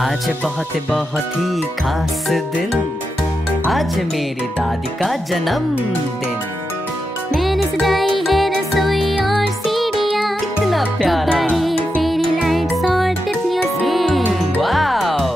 आज बहुत बहुत ही खास दिन। आज मेरी दादी का जन्मदिन मैंने सजाई है रसोई और सीढ़ियाँ। कितना प्यारा। फेरी लाइट्स और तितलियों से। वाओ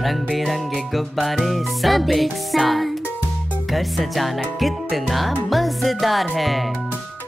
रंग बिरंगे गुब्बारे सब एक साथ। घर सजाना कितना मज़ेदार है।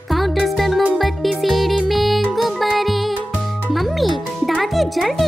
काउंटर्स पर मोमबत्ती सीढ़ी में जल्दी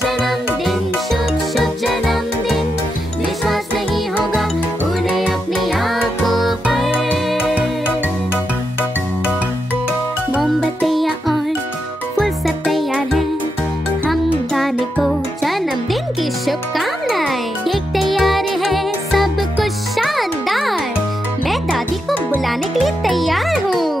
को बुलाने के लिए तैयार हूँ।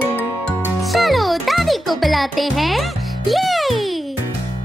चलो, दादी को बुलाते हैं। ये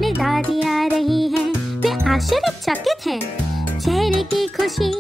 मेरी दादी आ रही हैं। वे आश्चर्यचकित हैं। चेहरे की खुशी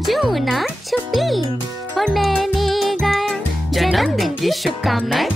जो ना छुपी। और मैंने गाया जन्मदिन की शुभकामनाएँ।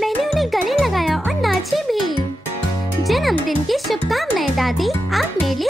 मैंने उन्हें गले लगाया और नाची भी। जन्मदिन की शुभकामनाएँ, दादी, आप मेरे लिए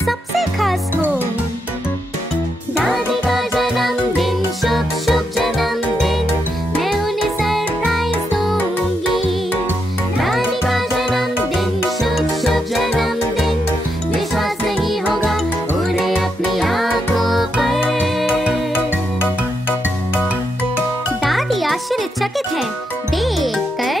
आश्चर्यचकित है। देखकर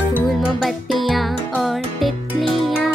फूल मोमबत्तियाँ और तितलियाँ।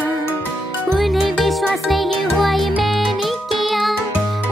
उन्हें विश्वास नहीं हुआ ये मैंने किया।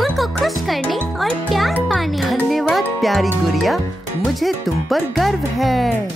उनको खुश करने और प्यार पाने। धन्यवाद प्यारी गुड़िया मुझे तुम पर गर्व है।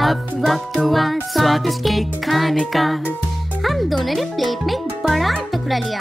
अब वक्त हुआ स्वादिष्ट केक खाने का। हम दोनों ने प्लेट में बड़ा टुकड़ा लिया।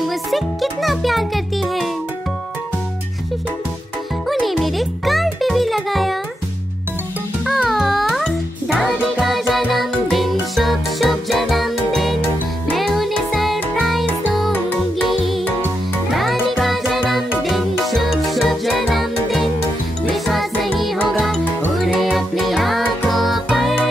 मुझसे कितना प्यार करती